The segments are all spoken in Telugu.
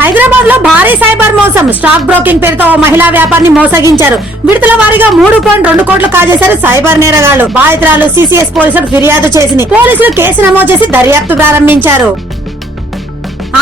హైదరాబాద్లో భారీ సైబర్ మోసం. స్టాక్ బ్రోకింగ్ పేరుతో ఓ మహిళా వ్యాపారిని మోసగించారు. విడతల వారీగా మూడు పాయింట్ రెండు కోట్లు కాజేశారు సైబర్ నేరగాళ్ళు. బాధితురాలు సిసిఎస్ పోలీసులకు ఫిర్యాదు చేసింది. పోలీసులు కేసు నమోదు చేసి దర్యాప్తు ప్రారంభించారు.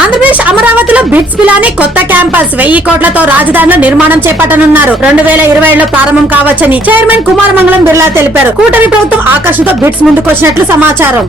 ఆంధ్రప్రదేశ్ అమరావతిలో బిట్స్ పిలాని కొత్త క్యాంపస్. వెయ్యి కోట్లతో రాజధానిలో నిర్మాణం చేపట్టనున్నారు. రెండు వేల ఇరవై ఏడులో ప్రారంభం కావచ్చని చైర్మన్ కుమార్ మంగళం బిర్లా తెలిపారు. కూటమి ప్రభుత్వం ఆకర్షణతో బిట్స్ ముందుకొచ్చినట్లు సమాచారం.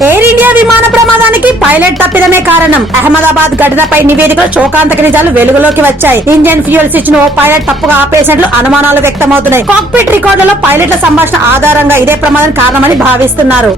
ఎయిర్ ఇండియా విమాన ప్రమాదానికి పైలట్ తప్పిదమే కారణం. అహ్మదాబాద్ ఘటనపై నివేదికలు శోకాంతక నిజాలు వెలుగులోకి వచ్చాయి. ఇండియన్ ఫ్యూయల్ స్విచ్ ఓ పైలట్ తప్పుగా ఆపేసినట్లు అనుమానాలు వ్యక్తమవుతున్నాయి. కాక్పిట్ రికార్డులలో పైలట్ల సంభాషణ ఆధారంగా ఇదే ప్రమాదం కారణమని భావిస్తున్నారు.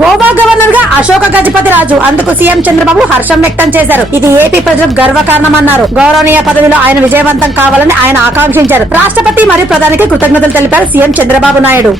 గోవా గవర్నర్గా అశోక గజపతి రాజు అందుకు సీఎం చంద్రబాబు హర్షం వ్యక్తం చేశారు. ఇది ఏపీ ప్రజలకు గర్వకారణమన్నారు గౌరవనీయ పదవిలో ఆయన విజయవంతం కావాలని ఆయన ఆకాంక్షించారు. రాష్ట్రపతి మరియు ప్రధానికి కృతజ్ఞతలు తెలిపారు సీఎం చంద్రబాబు నాయుడు.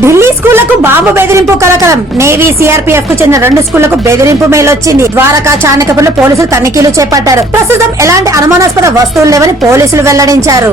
ఢిల్లీ స్కూళ్ళకు బాంబు బెదిరింపు కలకలం. నేవీ సిఆర్పీఎఫ్కు చెందిన రెండు స్కూళ్ళకు బెదిరింపు మెయిల్ వచ్చింది ద్వారకా చాణకపురంలో పోలీసులు తనిఖీలు చేపట్టారు. ప్రస్తుతం ఎలాంటి అనుమానాస్పద వస్తువులు లేవని పోలీసులు వెల్లడించారు.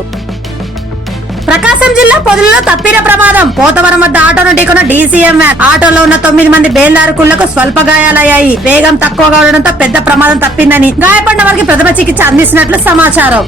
ప్రకాశం జిల్లా పొదులలో తప్పిన ప్రమాదం. పోతవరం వద్ద ఆటోను ఢీకొన్న డీసీఎం వ్యాన్. ఆటోలో ఉన్న తొమ్మిది మంది బేల్దారుకులకు స్వల్ప గాయాలయ్యాయి వేగం తక్కువగా ఉండడంతో పెద్ద ప్రమాదం తప్పిందని గాయపడిన వారికి ప్రథమ చికిత్స అందిస్తున్నట్లు సమాచారం.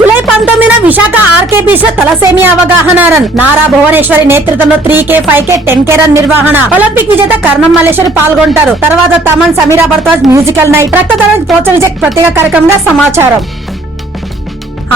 జూలై పంతొమ్మిదిన విశాఖ ఆర్కే బీచ్ తలసేమి అవగాహన రన్. నారా భువనేశ్వరి నేతృత్వంలో three K five K ten K run నిర్వహణ. ఒలింపిక్ విజేత కర్ణం మల్లేశ్వరి పాల్గొంటారు. తర్వాత తమన్ సమీరా భరద్వాజ్ మ్యూజికల్ నైట్. రక్తదానం ప్రోత్సహించే ప్రత్యేక కార్యక్రమంగా సమాచారం.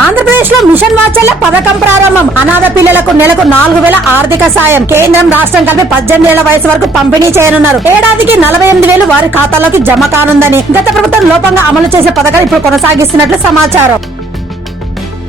ఆంధ్రప్రదేశ్లో మిషన్ వాత్సల్య పథకం ప్రారంభం. అనాథ పిల్లలకు నెలకు నాలుగు వేల ఆర్థిక సాయం. కేంద్రం రాష్ట్రం కలిపి పద్దెనిమిది ఏళ్ళ వయసు వరకు పంపిణీ చేయనున్నారు. ఏడాదికి నలభై ఎనిమిది వేలు వారి ఖాతాలోకి జమ కానుందని. గత ప్రభుత్వం లోపంగా అమలు చేసే పథకాలు ఇప్పుడు కొనసాగిస్తున్నట్లు సమాచారం.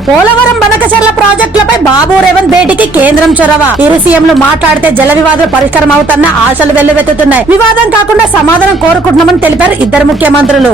పోలవరం బనకచర్ల ప్రాజెక్టులపై బాబు రేవంత్ భేటీకి కేంద్రం చొరవ. ఇరు సీఎంలు మాట్లాడితే జల వివాదాలు పరిష్కారం అవుతున్న ఆశలు వెల్లువెత్తుతున్నాయి. వివాదం కాకుండా సమాధానం కోరుకుంటున్నామని తెలిపారు ఇద్దరు ముఖ్యమంత్రులు.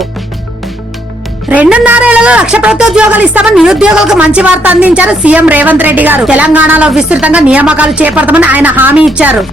రెండున్నరేళ్ళలో లక్ష ప్రభుత్వోద్యోగాలు ఇస్తామని నిరుద్యోగులకు మంచి వార్త అందించారు సీఎం రేవంత్ రెడ్డి గారు. తెలంగాణలో విస్తృతంగా నియామకాలు చేపడతామని ఆయన హామీ ఇచ్చారు.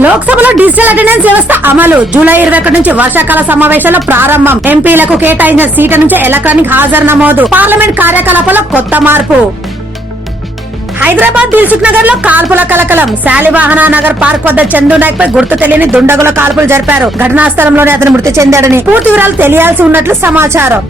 లోక్సభలో డిజిటల్ అటెండెన్స్ వ్యవస్థ అమలు. జూలై ఇరవై ఒకటి నుంచి వర్షాకాల సమావేశాల ప్రారంభం. ఎంపీలకు కేటాయించిన సీట్ల నుంచి ఎలక్ట్రానిక్ హాజరు నమోదు. పార్లమెంట్ కార్యకలాపాల్లో కొత్త మార్పు. హైదరాబాద్ దిల్సుఖ్ నగర్లో కాల్పుల కలకలం. శాలివాహన నగర్ పార్క్ వద్ద చందు నాయక్ పై గుర్తు తెలియని దుండగుల కాల్పులు జరిపారు. ఘటనా స్థలంలోనే అతను మృతి చెందాడని పూర్తి వివరాలు తెలియాల్సి ఉన్నట్లు సమాచారం.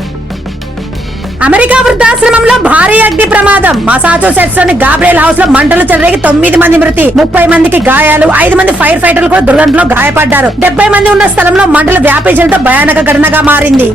అమెరికా వృద్ధాశ్రమంలో భారీ అగ్ని ప్రమాదం. మసాచుసెట్స్లోని గాబ్రియల్ హౌస్లో మంటలు చెలరేగి తొమ్మిది మంది మృతి ముప్పై మందికి గాయాలు ఐదు మంది ఫైర్ ఫైటర్లు కూడా దుర్ఘటనలో గాయపడ్డారు. డెబ్బై మంది ఉన్న స్థలంలో మంటలు వ్యాపించడంతో భయానక ఘటనగా మారింది.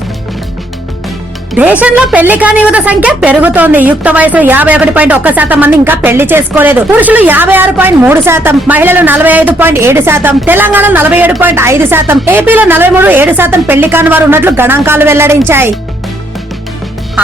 దేశంలో పెళ్ళి కాని యువత సంఖ్య పెరుగుతోంది. యుక్త వయసు యాభై ఒకటి పాయింట్ ఒక్క శాతం మంది ఇంకా పెళ్ళి చేసుకోలేదు. పురుషులు యాభై ఆరు పాయింట్ మూడు శాతం మహిళలు నలభై ఐదు పాయింట్ ఏడు శాతం తెలంగాణ నలభై ఏడు పాయింట్ ఐదు శాతం ఏపీలో నలభై మూడు ఏడు శాతం పెళ్ళి కాని వారు ఉన్నట్లు గణాంకాలు వెల్లడించాయి.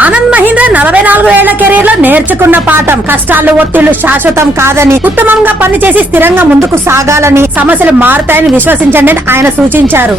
ఆనంద్ మహీంద్ర నలభై నాలుగు ఏళ్ళ కెరీర్లో నేర్చుకున్న పాఠం. కష్టాలు ఒత్తిళ్ళు శాశ్వతం కాదని ఉత్తమంగా పనిచేసి స్థిరంగా ముందుకు సాగాలని సమస్యలు మారుతాయని విశ్వసించండి అని ఆయన సూచించారు.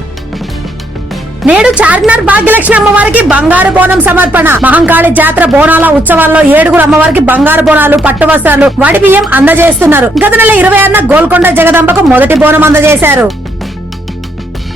నేడు చార్మినార్ భాగ్యలక్ష్మి అమ్మవారికి బంగారు బోనం సమర్పణ. మహంకాళి జాతర బోనాల ఉత్సవాల్లో ఏడుగురు అమ్మవారికి బంగారు బోనాలు పట్టు వస్త్రాలు వడి బియ్యం అందజేస్తున్నారు. గత నెల ఇరవై ఆరున గోల్కొండ జగదంబకు మొదటి బోనం అందజేశారు.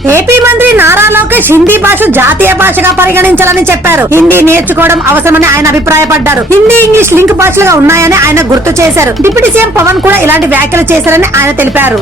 ఏపీ మంత్రి నారా లోకేష్ హిందీ భాష జాతీయ భాషగా పరిగణించాలని చెప్పారు. హిందీ నేర్చుకోవడం అవసరమని ఆయన అభిప్రాయపడ్డారు. హిందీ ఇంగ్లీష్ లింక్ భాషలుగా ఉన్నాయని ఆయన గుర్తు చేశారు. డిప్యూటీ సీఎం పవన్ కూడా ఇలాంటి వ్యాఖ్యలు చేశారని ఆయన తెలిపారు.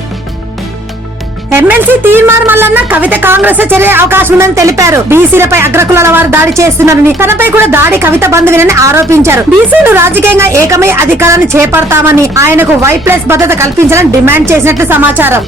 ఎమ్మెల్సీ తీర్మార్ మల్లన్న కవిత కాంగ్రెస్లో చేరే అవకాశం ఉందని తెలిపారు. బీసీలపై అగ్రకులాల వారు దాడి చేస్తున్నారని తనపై కూడా దాడి కవిత బంధువులని ఆరోపించారు. బీసీలు రాజకీయంగా ఏకమై అధికారాన్ని చేపడతామని ఆయనకు వై ప్లస్ భద్రత కల్పించాలని డిమాండ్ చేసినట్లు సమాచారం.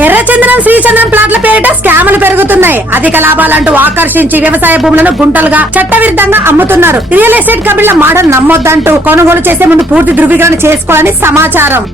ఎర్రచందనం శ్రీచందనం ప్లాట్ల పేరిట స్కాములు పెరుగుతున్నాయి. అధిక లాభాలంటూ ఆకర్షించి వ్యవసాయ భూములను గుంటలుగా చట్టవిరుద్ధంగా అమ్ముతున్నారు. రియల్ ఎస్టేట్ కంపెనీల మాట నమ్మొద్దంటూ కొనుగోలు చేసే ముందు పూర్తి ధృవీకరణ చేసుకోవాలని సమాచారం.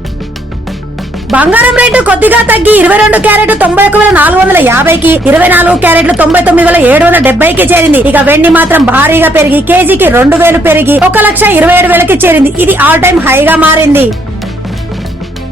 బంగారం రేటు కొద్దిగా తగ్గి ఇరవై రెండు క్యారెట్ తొంభై ఒక వేల నాలుగు వందల యాభైకి ఇరవై నాలుగు క్యారెట్లు తొంభై తొమ్మిది వేల ఏడు వందల డెబ్బైకి చేరింది. ఇక వెండి మాత్రం భారీగా పెరిగి కేజీకి రెండు వేలు పెరిగి ఒక లక్ష ఇరవై ఏడు వేలకి చేరింది. ఇది ఆల్ టైమ్ హైగా మారింది.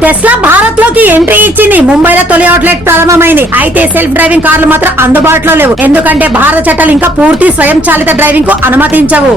టెస్లా భారత్లోకి ఎంట్రీ ఇచ్చింది. ముంబైలో తొలి అవుట్లెట్ ప్రారంభమైంది. అయితే సెల్ఫ్ డ్రైవింగ్ కార్లు మాత్రం అందుబాటులో లేవు. ఎందుకంటే భారత చట్టాలు ఇంకా పూర్తి స్వయం చాలిత డ్రైవింగ్కు అనుమతించవు.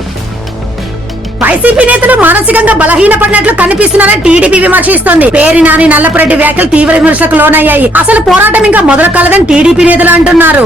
వైసీపీ నేతలు మానసికంగా బలహీనపడినట్లు కనిపిస్తున్నారని టీడీపీ విమర్శిస్తోంది. పేరు నాని నల్లపురెడ్డి వ్యాఖ్యలు తీవ్ర విమర్శలకు లోనయ్యాయి. అసలు పోరాటం ఇంకా మొదలు కాలేదని టీడీపీ నేతలు అంటున్నారు.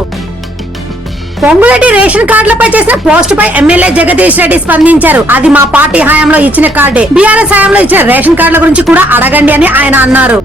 పొంగులెడ్డి రేషన్ కార్డులపై చేసిన పోస్ట్ పై ఎమ్మెల్యే జగదీష్ రెడ్డి స్పందించారు. అది మా పార్టీ హయాంలో ఇచ్చిన కార్డే. బీఆర్ఎస్ హయాంలో ఇచ్చిన రేషన్ కార్డుల గురించి కూడా అడగండి అని ఆయన అన్నారు.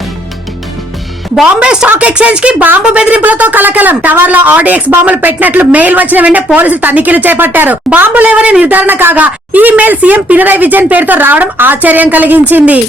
బాంబే స్టాక్ ఎక్స్చేంజ్కి బాంబు బెదిరింపులతో కలకలం. టవర్లో ఆడిఎక్స్ బాంబులు పెట్టినట్లు మెయిల్ వచ్చిన వెంటనే పోలీసులు తనిఖీలు చేపట్టారు. బాంబు లేవని నిర్ధారణ కాగా ఈ మెయిల్ సీఎం పినరాయి విజయన్ పేరుతో రావడం ఆశ్చర్యం కలిగించింది.